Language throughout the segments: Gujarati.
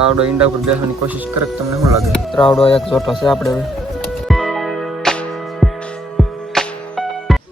આવડો ઈંડા ઉપર બેસવાની કોશિશ કરે તમને શું લાગે? ત્રાવડો એક જોટો છે આપણે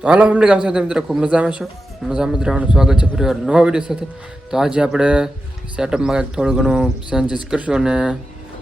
તો હાલો ફેમિલી કામ સાથે મિત્રો ખૂબ મજામાં છો? મજામાં જ રહેવાનું. સ્વાગત છે ફરી વાર નવા વીડિયો સાથે. તો આજે આપણે સેટઅપમાં કંઈક થોડું ઘણું ચેન્જીસ કરશું અને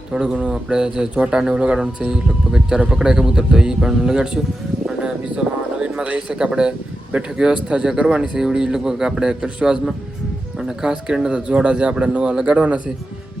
થોડું ઘણું આપણે જે જોટાને લગાડવાનું છે એ લગભગ અત્યારે પકડાય કબૂતર, તો એ પણ લગાડશું. અને બીજામાં નવીનમાં તો એ છે કે આપણે બેઠક વ્યવસ્થા જે કરવાની છે એવડી લગભગ આપણે કરશું આજમાં. અને ખાસ કરીને તો જોડા જે આપણે નવા લગાડવાના છે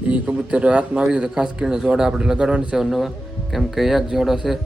એ કબૂતર હાથમાં આવી તો ખાસ કરીને જોડા આપણે લગાડવાના છે નવા. કેમ કે એક જોડો છે,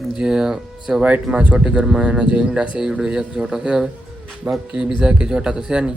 જે છે વ્હાઇટમાં ઘરમાં એના જે ઈંડા છે ઈડો એક જોટો છે હવે. બાકી બીજા કે જોટા તો છે નહીં.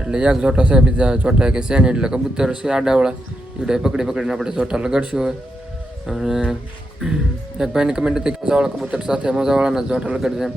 એટલે એક જોટો છે, બીજા જોટા કે છે નહીં. એટલે કબૂતર છે આડાવાળા. ઈડો પકડી પકડીને આપણે જોટા લગાડશું હવે. અને એક ભાઈની કમેન્ટ હતી મજાવાળા કબૂતર સાથે મજાવાળાના જોટા લગાડશે એમ.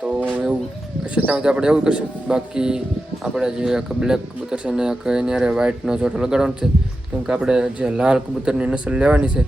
તો એવું, હશે ત્યાં આપણે એવું કરશું. બાકી આપણે જે એક બ્લેક કબૂતર છે ને એની અરે વ્હાઇટનો જોટો લગાડવાનો છે. કેમ કે આપણે જે લાલ કબૂતરની નસલ લેવાની છે,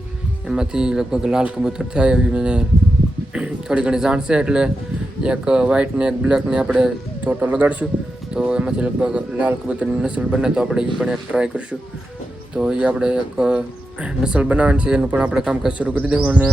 એમાંથી લગભગ લાલ કબૂતર થાય એવી મને થોડી ઘણી જાણ છે. એટલે એક વ્હાઇટ એક બ્લેકને આપણે જોટો લગાડશું. તો એમાંથી લગભગ લાલ કબૂતરની નસલ બને તો આપણે એ પણ એક ટ્રાય કરીશું. તો એ આપણે એક નસલ બનાવવાની છે. એનું પણ આપણે કામકાજ શરૂ કરી દેવું અને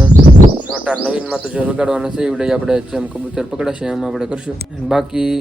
મોટા નવીનમાં તો જે લગાડવાના છે એવડે આપણે જેમ કબૂતર પકડાશે એમ આપણે કરશું. બાકી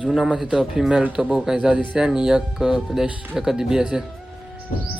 જૂનામાંથી તો ફિમેલ તો બહુ કાંઈ ઝાઝી છે નહીં. એક, કદાચ એક જ બે છે.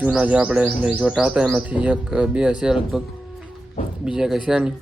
જૂના જે આપણે જોટા હતા, એમાંથી એક, બે છે લગભગ. બીજા કંઈ છે નહીં.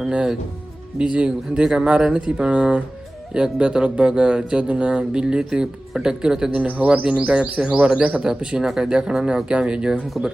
અને બીજી હંધી કાંઈ મારે નથી, પણ એક, બે તો લગભગ જે દિન બિલ્લી હતી, અટેક કર્યો તે દિને હવાર દિન ગાયબ છે. હવારે દેખાતા, પછી ના કાંઈ દેખાણા નહીં ક્યાં આવી જાય શું ખબર.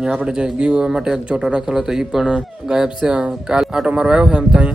ને આપણે જે ગીવ માટે એક જોટો રાખેલો હતો એ પણ ગાયબ છે. કાલ આટો મારો આવ્યો છે એમ તો અહીંયા.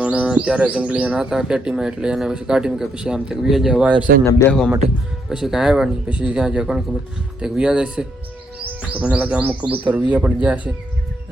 પણ ત્યારે જંગલી એના હતા, પેટીમાં એટલે એને પછી કાઢી મૂકે પછી આમ તે વ્યાજા વાયર છે ને બેહવા માટે. પછી કાંઈ આવ્યા નહીં. પછી ક્યાં ગયા કોને ખબર? તે વ્યાજ છે તો મને લાગે અમુક કબૂતર વ્યા પણ ગયા છે.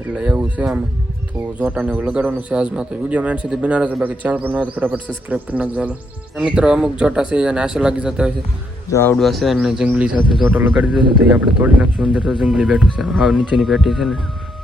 એટલે એવું છે આમાં. તો જોટાને એવું લગાડવાનું છે આજમાં. તો વીડિયો મેન સુધી બનાવે છે બાકી ચેનલ પર ન હોય ફટાફટ સબસ્ક્રાઈબ કરી નાખજો. અને મિત્રો, અમુક જોટા છે અને આશા લાગી જતા હોય છે. જો આવડવા છે અને જંગલી સાથે જોટો લગાડી દેશે તો એ આપણે તોડી નાખશું. અંદર તો જંગલી બેઠું છે. હાવ નીચેની પેટી છે ને.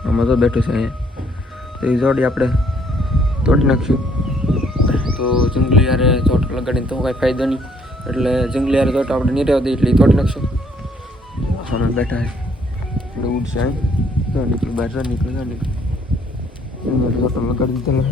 આમાં તો બેઠું છે અહીંયા. તો એ જોડી આપણે તોડી નાખશું તો જંગલી યારે ચોટ લગાડીને તો કાંઈ ફાયદો નહીં. એટલે જંગલી યારે ચોટ આપણે નહીં રહેવા દઈએ એટલે તોડી નાખશું. સામે બેઠા છે. એટલે ઉડશે એમ જો નીકળ બહાર જો નીકળ જો ચોટ એનો લગાડી દીધેલો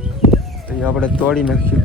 તો એ આપણે તોડી નાખ્યું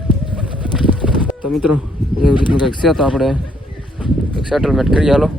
તો મિત્રો એવી રીતનું કંઈક છે તો આપણે એક સેટલમેન્ટ કરી હાલો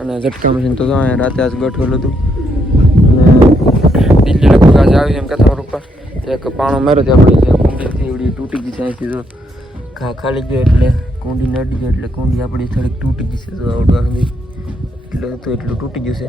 અને ઝટકા મશીન તો રાતે આજ ગોઠવેલું હતું. અને દિલ્હી લગભગ આજે આવી એમ કહેતા ઉપર. એક પાણો માર્યો તે આપણી જે કુંડી હતી, એવડી તૂટી ગઈ છે અહીંથી જો. ખાલી ગયો એટલે કુંડી નડી ગયો એટલે કુંડી આપણી થોડીક તૂટી ગઈ છે જો આવડવા એટલે હતું, એટલું તૂટી ગયું છે.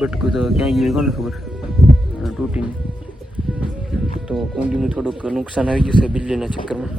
બટકું તો ક્યાં ગયું કોને ખબર? તૂટીને તો કુંડીનું થોડુંક નુકસાન આવી ગયું છે બિલ્લીના ચક્કરમાં.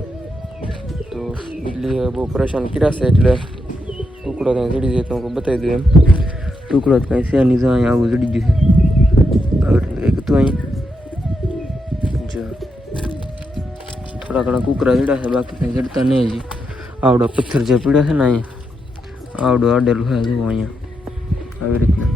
તો બિલ્લીએ બહુ પરેશાન છે એટલે ટુકડો કાંઈ જડી જાય તો બતાવી દઉં એમ. ટુકડો કાંઈ છે નહીં, જો અહીંયા આવું જડી ગયું છે. એક તો અહીં થોડા ઘણા કૂકરા જડ્યા છે બાકી કંઈ જડતા નહીં હજી. આવડો પથ્થર જે પીડ્યો છે ને અહીંયા, આવડો અડેલું છે, જુઓ અહીંયા. આવી રીતના.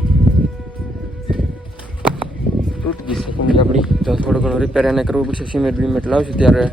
તૂટી છે કુંડી આપણી. તો થોડો ઘણો રિપેર એને કરવું પડશે. સિમેન્ટ બિમેન્ટ લાવશું ત્યારે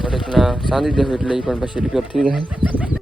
થોડીકના સાંધી દેવું એટલે એ પણ પછી રિપેર થઈ જાય.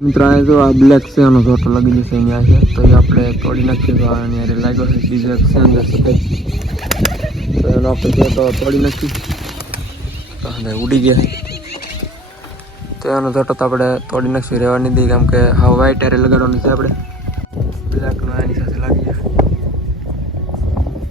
મિત્રો, આ જો આ બ્લેક છે એનો જોટો લગી જશે અહીંયા છે તો એ આપણે તોડી નાખીએ તો આની અરે લાગ્યો છે બીજો એક છે તો એનો આપણે જોટો તોડી નાખી તો ઉડી ગયા. તો એનો જોટો તો આપણે તોડી નાખશું. રહેવાની દઈએ કેમ કે હા વ્હાઈટ હારે લગાડવાનું છે આપણે. બ્લેકનો એની સાથે લાગી જાય.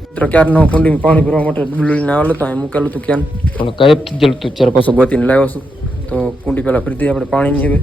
મિત્રો, ક્યારનો કુંડીમાં પાણી ભરવા માટે ડબલું આવેલો તો અહીં મૂકેલું હતું ક્યાં પણ ગાયબ થઈ ગયેલું હતું ત્યારે પાછું ગોતીને લાવ્યો છું. તો કુંડી પહેલાં ભરી આપણે પાણી નહીં હવે.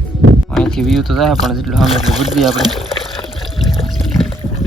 અહીંથી વ્યૂ તો થાય, પણ જેટલું સામે એટલું ભરી આપણે.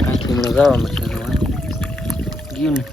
અહીંથી મને જવા તો ગયું ને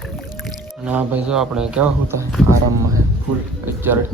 ના ભાઈ, જો આપણે કેવા હોતા આરામમાં ફૂલ અત્યારે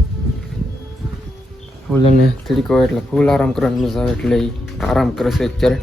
ફૂલ અને તરીકો એટલે ફૂલ આરામ કરવાની મજા આવે એટલે આરામ કરશે અત્યારે.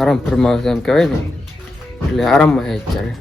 આરામ ફરમાવે છે એમ કહેવાય ને. એટલે આરામમાં છે અત્યારે.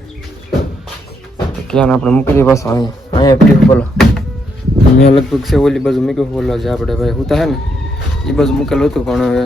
ક્યાં આપણે મૂકી દઈએ પાછો અહીંયા. અહીંયા પડી બોલો. મેં લગભગ છે ઓલી બાજુ મૂક્યું બોલો જે આપણે ભાઈ હું હે ને એ બાજુ મૂકેલું હતું, પણ હવે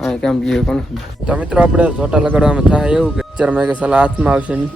અહીંયા કેમ ગયું ખબર. તો મિત્રો આપણે જોટા લગાડવામાં થાય એવું કે અત્યારમાં કે સલાહ હાથમાં આવશે નહીં.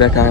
બેઠા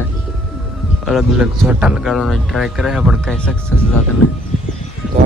અલગ અલગ જોટા લગાડવાનો ટ્રાય કરે પણ કાંઈ સક્સેસ થતું નહીં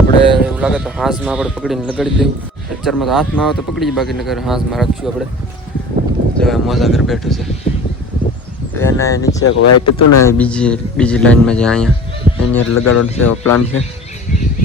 આપણે એવું લાગે તો હાંસમાં આપણે પકડીને લગાડી દેવું પિક્ચરમાં તો હાથમાં આવે તો પકડી બાકી નગર હાંસમાં રાખશું આપણે. જો મોજા ઘર બેઠું છે. એના નીચે એક વાઇટ હતું ને બીજી બીજી લાઈનમાં જે અહીંયા. એની લગાડવાનો છે એવો પ્લાન છે.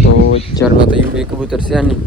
તો ચારમાં તો એવું કબૂતર છે નહીં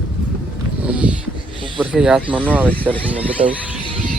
ઉપર છે હાથમાં ન આવે ત્યારે તમને બતાવું.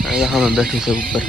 અહીંયા હામે બેઠું છે ઉપર.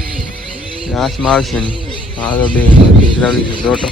હાથમાં આવશે નહીં. આ તો બે લાવી છે જોટો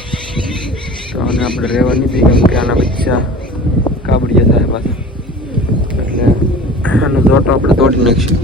તો આને આપણે રહેવા નહીં દઈએ કેમ કે આના બચ્ચા કાબડિયા થાય પાછા. એટલે આનો જોટો આપણે તોડી નાખીશું.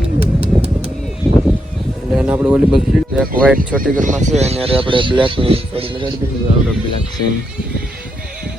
એટલે એને આપણે ઓલી બધી એક વ્હાઈટ છોટી ઘરમાં છે અરે આપણે બ્લેકની થોડી લગાડી દીધી. આવડો બ્લેક છે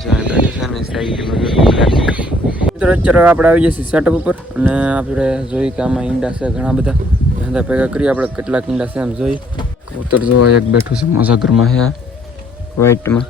જ્યાં બેઠું છે બ્લેક મિત્રો, અત્યારે આપણે આવી જઈએ સેટઅપ ઉપર, અને આપણે જોઈ કે આમાં ઈંડા છે ઘણા બધા. ધંધા ભેગા કરી આપણે કેટલાક ઈંડા છે એમ જોઈ. કબૂતર જોવા એક બેઠું છે, મોજા ઘરમાં છે વ્હાઈટમાં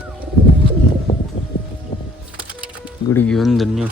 ગુડી ગયું અંદર ન્યો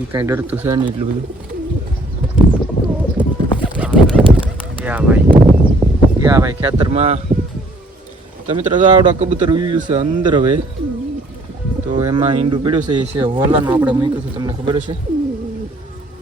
એ કાંઈ ડરતું છે નહીં એટલું બધું. ગયા ભાઈ ગયા ભાઈ, ખેતરમાં. તો મિત્રો, જો આવડો કબૂતર ઉયું છે અંદર હવે. તો એમાં ઈંડું પીડ્યું છે, એ છે હોલાનું આપણે મૂક્યું છે, તમને ખબર છે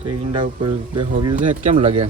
તો એ ઈંડા ઉપર બે વ્યૂ છે, કેમ લાગે?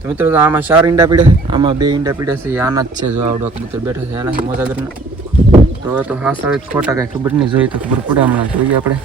તો મિત્રો આમાં ચાર ઈંડા પીડ્યા આમાં બે ઈંડા પીડ્યા છે, એ આના જ છે, જો આવડો કબૂતર બેઠા છે એના મોજા ઘરના તો તો હાસ આવે ખોટા કાંઈ ખબર નહીં, જોઈએ તો ખબર પડે હમણાં, જોઈએ આપણે.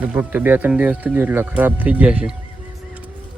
લગભગ તો બે ત્રણ દિવસ થઈ ગયા, એટલે ખરાબ થઈ ગયા છે.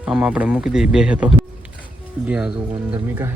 આમાં આપણે મૂકી દઈએ, બે તો. ગયા જો અંદર મીકા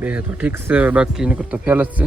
બે તો ઠીક છે બાકી નકર તો ફેલ જ છે.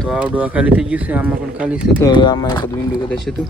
તો આવડું આ ખાલી થઈ ગયું છે, આમાં પણ ખાલી છે તો હવે આમાં એક વિન્ડો કદાચ હતું.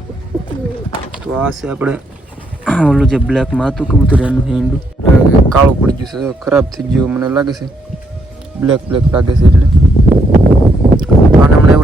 તો આ છે આપણે ઓલું જે બ્લેકમાં હતું કબૂતર એનું હિન્ડું કાળું પડી ગયું છે, ખરાબ થઈ ગયું મને લાગે છે. બ્લેક બ્લેક લાગે છે એટલે.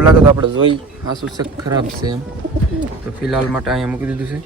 એવું લાગે તો આપણે જોઈ. આ શું છે ખરાબ છે એમ. તો ફિલહાલ માટે અહીંયા મૂકી દીધું છે.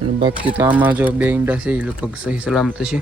અને બાકી તો આમાં જો બે ઈંડા છે, એ લગભગ સહી સલામત છે.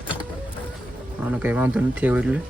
આને કંઈ વાંધો નથી આવ્યો એટલે.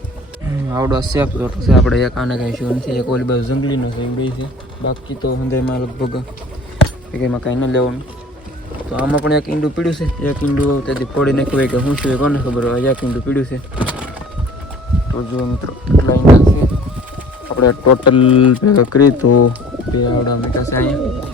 આવડો સેફ જોતો છે આપણે એક આને કાંઈ શું નથી, એક ઓલી બાજુ જંગલીનો છે એ છે. બાકી તો હંધાઈમાં લગભગ એમાં કાંઈ ન લેવાનું. તો આમાં પણ એક ઈંડું પીડ્યું છે. એક ઈંડું ત્યાંથી ફોડી નાખ્યું કે શું છે એ કોને ખબર હોય. એક ઈંડું પીડ્યું છે. તો જો મિત્રો છે આપણે ટોટલ ભેગા કરી તો બે આવડા મીઠા છે અહીંયા.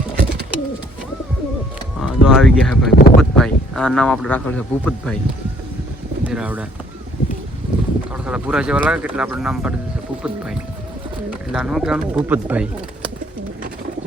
હા તો આવી ગયા છે ભાઈ, ભૂપતભાઈ. આ નામ આપણે રાખેલું છે ભૂપતભાઈ. દેરાવડા થોડા થોડા પૂરા જેવા લાગે એટલે આપણે નામ પાડી દીધું છે ભૂપતભાઈ. એટલે આનું કહેવાનું? ભૂપતભાઈ.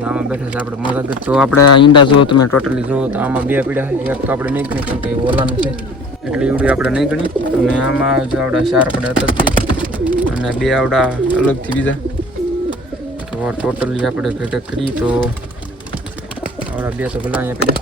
આમાં બેઠા છે આપણે મજાક તો આપણે ઈંડા જુઓ તમે ટોટલી જુઓ તો આમાં બે પીડા છે. એક તો આપણે નહીં ગણી કેમ કે ઓલાનું છે. એટલે એવડી આપણે નહીં ગણી. અને આમાં જો આવડા ચાર પડે અતરથી અને બે આવડા અલગથી બીજા. તો ટોટલી આપણે ભેગા કરી તો આવડા બે તો ભલા અહીંયા પડ્યા.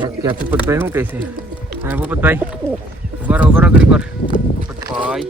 બાકી આ શું કહે છે? હા, ભૂપતભાઈ. ઊભા રહો ઘડી પર ભૂપતભાઈ,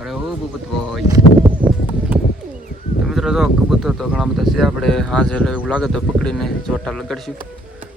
અરે ઓ ભૂપતભાઈ. મિત્રો જો કબૂતર તો ઘણા બધા છે આપણે. હાજે લો એવું લાગે તો પકડીને ચોટા લગાડશું.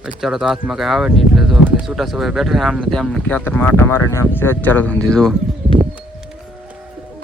અત્યારે તો હાથમાં કાંઈ આવે નહીં, એટલે જો છૂટા સમય બેઠા આમને તેમને ખેતરમાં આટા મારે ને આમ છે, અત્યારે સુધી જુઓ.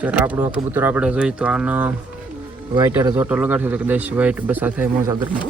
જ્યારે આપણું આ કબૂતર આપણે જોઈએ તો આનો વ્હાઈટ જોટો લગાડશે તો કદાચ વ્હાઈટ બસા થાય મોજા ઘરમાં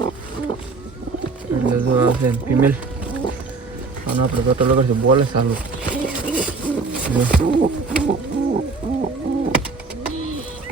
એટલે જો છે ફિમેલ આનો આપણે જોટો લગાડશે બોલે સારું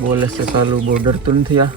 બોલે છે સાલું, બહુ ડરતું નથી આ.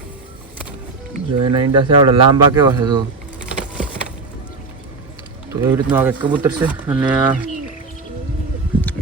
જો એના ઈંડા છે આપણે લાંબા કેવા છે, જો. તો એવી રીતનું આ કબૂતર છે, અને આ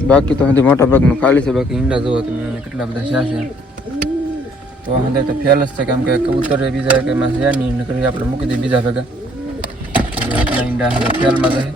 બાકી તો હજી મોટા ભાગનું ખાલી છે, બાકી ઈંડા જોવો તમે કેટલા બધા છે છે. તો હંદે તો ફેલ જ છે, કેમ કે કબૂતર બીજા કે એમાં છે નહીં નીકળી આપણે મૂકી દઈએ બીજા ભેગા. એટલા ઈંડા હંદે ફેલમાં જાય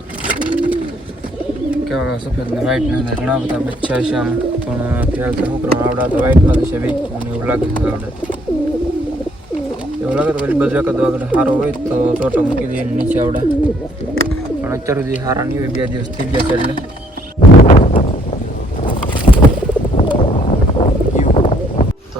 કેવા સફેદ ને વ્હાઈટ ને ઘણા બધા બચ્ચા છે આમ. પણ ફેલ તો શું આવડા તો વ્હાઈટમાં જશે બી મને એવું લાગે છે આવડે. એવું લાગે તો પછી બાજુ કદો આગળ સારો હોય તો ટોટો મૂકી દઈએ નીચે આવડે. પણ અત્યાર સુધી સારા નહીં હોય, બે દિવસ થઈ ગયા છે એટલે.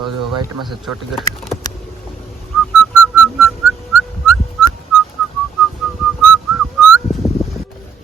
તો જો વ્હાઈટમાં છે ચોટીગર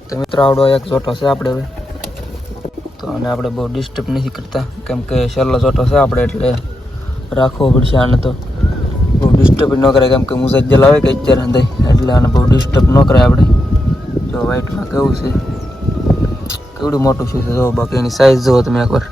તો મિત્રો આવડો એક ચોટો છે આપણે હવે. તો અને આપણે બહુ ડિસ્ટર્બ નથી કરતા. કેમ કે છેલ્લો ચોટો છે આપણે, એટલે રાખવો પડશે આને તો. બહુ ડિસ્ટર્બ ન કરે કેમ કે મુજબ જલાવે કે અત્યારે અંદર. એટલે આને બહુ ડિસ્ટર્બ ન કરે આપણે. જો વ્હાઈટમાં કેવું છે? કેવડું મોટું છે? જો બાકી એની સાઇઝ જુઓ તમે એકવાર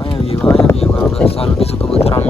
અહીંયા વ્યૂ અહીંયા વ્યૂ આવડે સારું બીજું કબૂતર આમ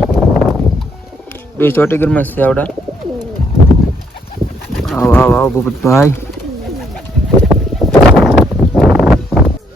બે ચોટી ગરમ છે આવડા. આવો આવો આવો, ભૂપતભાઈ.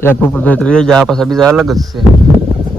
એક ભૂપતભાઈ, તો એ જ, આ પાછા બીજા અલગ જ છે.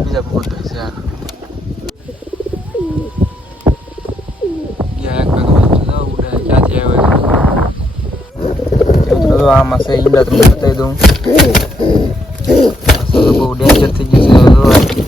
બીજા ભૂપતભાઈ છે, આ. આમાં છે ઈંડા તમને બતાવી દઉં. બહુ ડેન્જર થઈ ગયું છે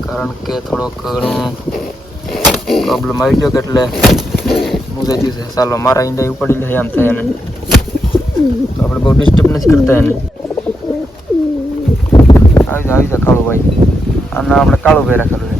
કારણ કે થોડોક ઘણું પ્રોબ્લેમ આવી ગયો એટલે હું દીધું છે, ચાલો, મારા ઈંડા ઉપાડી લે આમ થાય એને. તો આપણે બહુ ડિસ્ટર્બ નથી કરતા એને. આવી જાય આવી જાય કાળું ભાઈ. આના આપણે કાળું ભાઈ રાખેલું છે.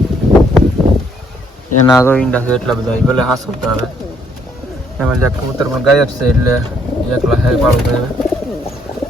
એના તો ઈંડા છે એટલા બધા, ભલે હાસવતા આવે. એમાં જ્યાં કબૂતર પણ ગાયબ છે એટલે એકલા હે કાળો ભાઈ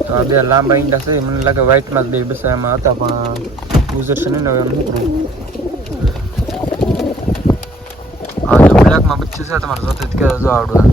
તો આ બે લાંબા ઈંડા છે મને લાગે વ્હાઈટમાં જ બે બસ એમાં હતા, પણ ગુજરશે નહીં ને એમ શું કરવું આ જો બ્લેકમાં છે તમારે જોતે જ કે જો આવડું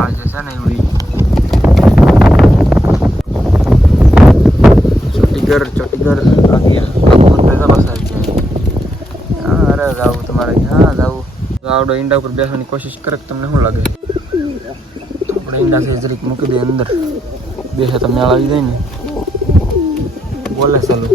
આ જે છે ને એવડી. ચોટીગર ચોટીગર અરે જાવું તમારે. હા, જાવું. આવડો ઈંડા ઉપર બેસવાની કોશિશ કરે તમને શું લાગે? આપણે ઈંડા છે જરીક મૂકી દે અંદર. બેસે મેળ આવી જાય ને. બોલે ચાલુ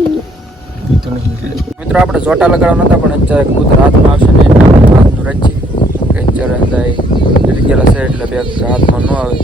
મિત્રો, આપણે ચોટા લગાડવા નતા, પણ અત્યારે કબૂતર હાથમાં આવશે ને હાથનું રાખીએ અંદર ગયેલા છે એટલે બે હાથમાં ન આવે.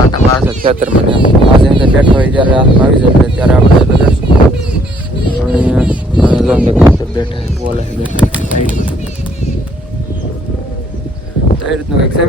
આટા માણસ ખેતરમાં ને આજે અંદર બેઠા જ્યારે હાથમાં આવી જાય ત્યારે આપણે લગાડશું બેઠા બોલે બેઠા એ રીતનું કંઈક છે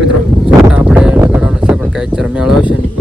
આપણે લગાડવાના છે પણ કાંઈ મેળ આવશે નહીં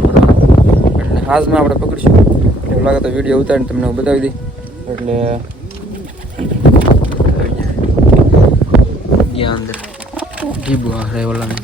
એટલે હાથમાં આપણે પકડીશું એવું લાગે તો વીડિયો ઉતારીને તમને હું બતાવી દઈ એટલે ગયા અંદર જીબુ આ રે ઓલાને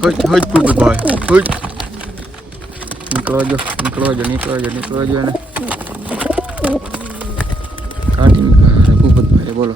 હોય હોય પૂપત ભાઈ હોય નીકળવા જો નીકળવા જો નીકળવા જો નીકળવા જો એને કાઢી નીકળવા પૂપત ભાઈ બોલો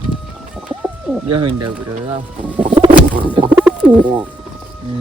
યા ઈંડા ઉપર હવે આવ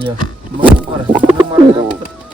યા મને મારે મને મારે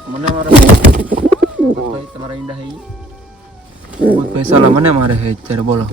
મને મારે ભાઈ તમારા ઈંડા હે ઈ? ભાઈ સાલા મને મારે હે અત્યારે બોલો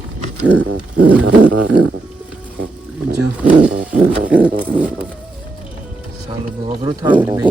જો સાલો તો અઘરું થાય બે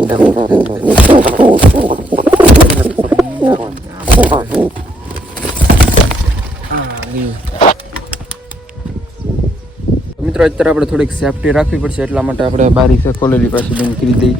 મિત્રો, અત્યારે આપણે થોડીક સેફટી રાખવી પડશે, એટલા માટે આપણે બારી છે ખોલેલી પાસે બંધ કરી દઈ.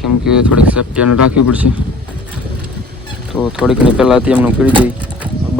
કેમ કે થોડીક સેફટી રાખવી પડશે. તો થોડીક ઘણી પહેલાંથી એમનું કરી દઈ.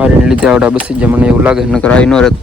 બારીને લીધે આવડા બસી જાય, મને એવું લાગે, નકર આવી ન રહેત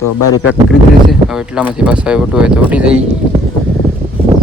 તો બારી પેક કરી દીધી છે. હવે એટલામાંથી પાછા વટવું હોય તો વટી જઈ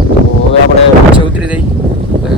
તો હવે આપણે નીચે ઉતરી જઈ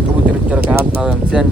કબૂતર અત્યારે કંઈ હાથમાં આવે એમ છે ને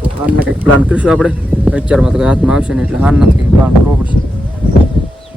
તો હાલના કંઈક પ્લાન કરીશું આપણે. અત્યારમાં તો કંઈ હાથમાં આવશે નહીં, એટલે હાલના કંઈક પ્લાન કરવો પડશે.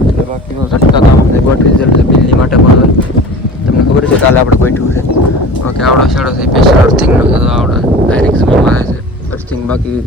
એટલે બાકી તો ઝટકા તો આપણે ગોઠવી છે બિલ્લી માટે પણ તમને ખબર છે કાલે આપણે ગોઠવ્યું છે. બાકી આવડો શેડો છે સ્પેશિયલ અર્થિંગનો છે, તો આવડે ડાયરેક્ટ આવે છે. અર્થિંગ બાકી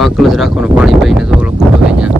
પાકલ જ રાખવાનું, પાણી પીને તો ઓલો ખોટો થઈ ત્યાં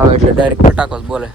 આવે એટલે ડાયરેક્ટ ફટાકો જ બોલે.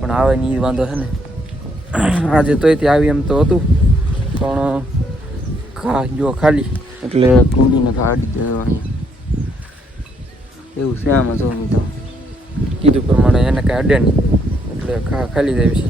પણ આવે નહીં એ વાંધો છે ને. આજે તોય ત્યાં આવી એમ તો હતું, પણ ખા જો ખાલી. એટલે કુંડીને કાઢી દેવા અહીંયા. એવું છે આમાં જો તો કીધું પ્રમાણે એને કાંઈ અડે નહીં, એટલે ખા ખાલી દેવી છે.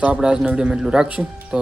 તો આપણે આજના વિડીયોમાં એટલું રાખશું. તો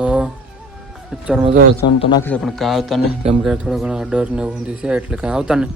પિક્ચરમાં જો સન તો નાખશે, પણ કાંઈ આવતા નહીં. કેમ કે થોડો ઘણો ડર ને એવું છે, એટલે કાંઈ આવતા નહીં.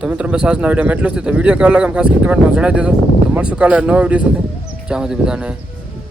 તો મિત્રો બસ આજના વિડીયોમાં એટલું જ. તો વીડિયો કેવો લાગે ખાસ કરીને કમેન્ટમાં જણાવી દેજો. તો મળશું કાલે નવો વીડિયો સાથે. જ્યાં સુધી બધાને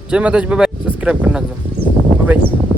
જય માતાજી બાય સબસ્ક્રાઈબ કરી નાખજો. બાય